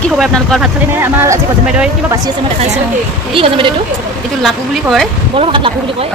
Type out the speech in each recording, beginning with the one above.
কি খবৰ আপোনালোকৰ ভাত খালে নে? আমাৰ আজি গজম বাইদেউ কিবা বাচি আছে মই দেখাইছোঁ কি গজম বাইদেউটো এইটো লাপু বুলি কয়। বড়ো ভাষাত লাপু বুলি কয়।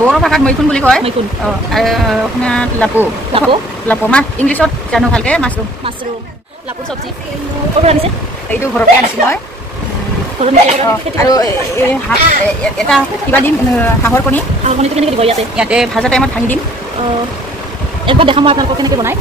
বড়ো ভাষাত মৈথুন বুলি কয়। আৰু অসমীয়াত লাপু। লাপু? লাপু। মাছ ইংলিছত জানো ভালকৈ মাছৰুম মাছৰুম লাপুৰ চব্জি। ক'ৰ পৰা আনিছে? এইটো ঘৰতে আনিছোঁ মই। আৰু এটা কিবা দিম হাঁহৰ কণী। হাঁহৰ কণীটো কেনেকৈ দিব ইয়াতে? ইয়াতে ভাজা টাইমত ভাঙি দিম। একবাৰ দেখাম আপোনালোকক কেনেকৈ বনাই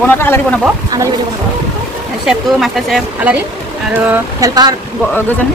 বনোৱাটো আলাৰি বনাব। বাইদেউ বনাব। চেফটো মাষ্টাৰ চেফ আলাৰি আৰু হেল্পাৰ দুজন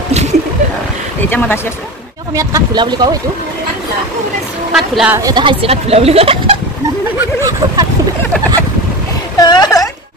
এতিয়া মই বাচি আছোঁ। অসমীয়াত কাঠফুলা বুলি কওঁ এইটো। কাঠফুলা ইয়াতে খাইছে কাঠফুলা বুলি কয়।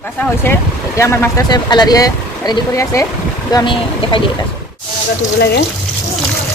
বাচা হৈছে। এতিয়া আমাৰ মাষ্টাৰ চেফ আলাৰিয়ে ৰেডি কৰি আছে। সেইটো আমি দেখাই দি আছোঁ ধুব লাগে।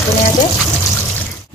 ধুনীয়াকৈ।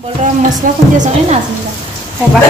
বৰ্তমান মছলা খুন্দি আছে না আমাৰ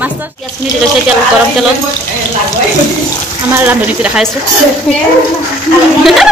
মাছৰ পিঁয়াজখিনি দি লৈছে এতিয়া গৰম তেলত? আমাৰ ৰান্ধনীটো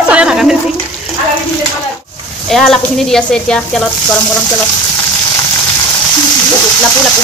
চবে থাকা বেছি এয়া লাপুখিনি দি আছে এতিয়া তেলত গৰম গৰম তেলত লাপু লাপু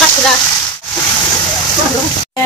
কাঠফুলা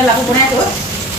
লাপু বনাই আছোঁ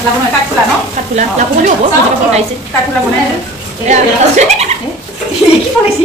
লাপু নহয় কাঠফুলা ন কাঠফুলা লাপু বুলি হ'ব বুজি পাব খাইছে কাঠফুলা বনাই আছোঁ কি বনাইছে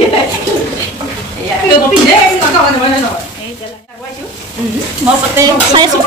মই তাতে চাই আছোঁ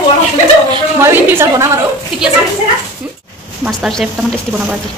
মই ইন ফিউচাৰ বনাম আৰু। শিকি আছোঁ। মাষ্টাৰ চেফ তাৰমানে টেষ্টি বনাব আজি।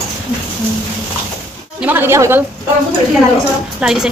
নিমখ আনি দিয়া হৈ গ'ল। লাৰি দিছে।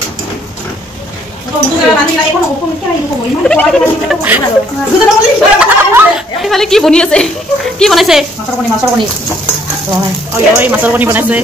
সেইফালে কি বনি আছে? কি বনাইছে? মাছৰ কণী বনাইছে।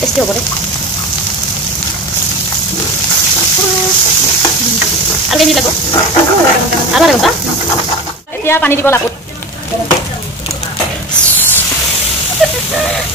টেষ্টি হ'ব দে। আৰু কেনি লাগিব আৰু লাগিব এতিয়া পানী দিব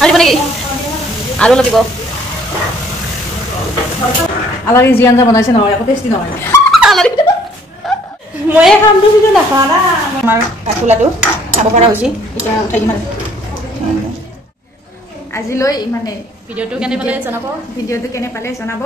আৰু দিব নেকি? আৰু অলপ দিব আলাৰি যি আঞ্জা বনাইছে নহয় একো টেষ্টি নহয়। ময়ে কামটো কিন্তু নাখা না। আমাৰ কাঠফুলাটো খাব পৰা হৈছে। এতিয়া উঠাই দিম আৰু। আজিলৈ ইমানেই ভিডিঅ'টো কেনে পালে জনাব? ভিডিঅ'টো কেনে পালে জনাব?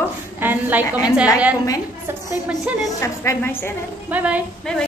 And like comment And like, share comment. Subscribe my channel subscribe my channel bye bye bye bye